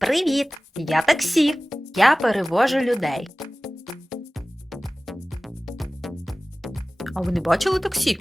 Привіт! Я таксі. Я перевожу людей. А ви не бачили таксі?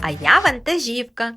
А я вантажівка.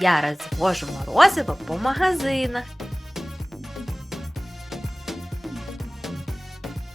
Я розвожу морозиво по магазинах.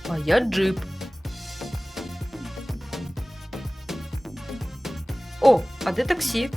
А я джип. О, а де таксі?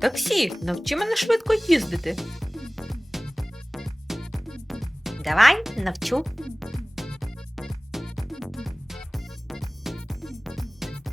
Таксі, навчи мене швидко їздити. Давай, навчу.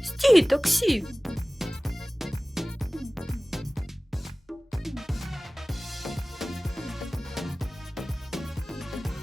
Стій, таксі.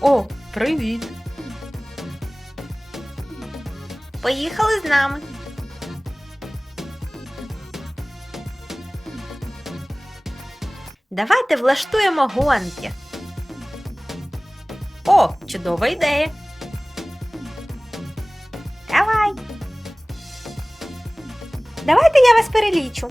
О, привіт. Поїхали з нами. Давайте влаштуємо гонки. О, чудова ідея. Давай. Давайте я вас перелічу.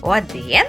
Один.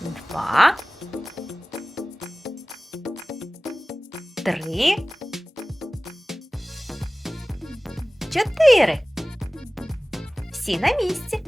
Два. Три. Чотири. Всі на місці.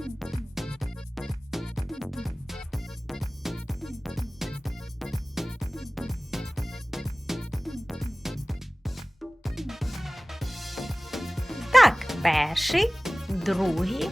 Так, перший, другий,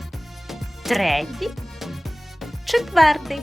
третій, четвертий.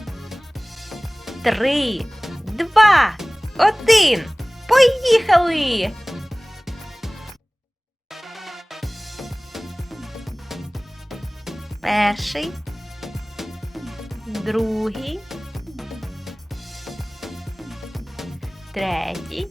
Три, два, один. Поїхали! Перший, другий, третій,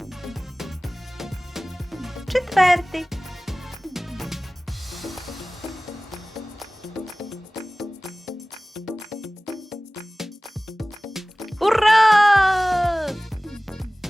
четвертий.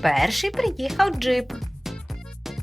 Перший приїхав джип,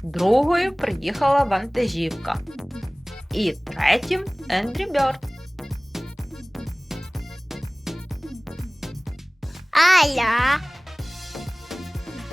другою приїхала вантажівка. І третім Ендрі Бьорд. Аля.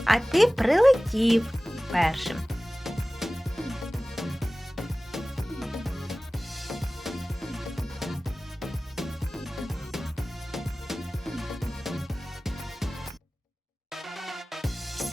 А ти прилетів першим.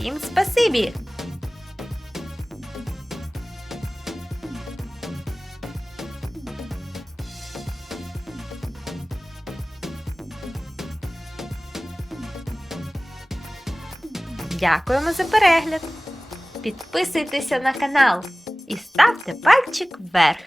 Всім спасибі! Дякуємо за перегляд! Підписуйтеся на канал і ставте пальчик вверх.